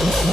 you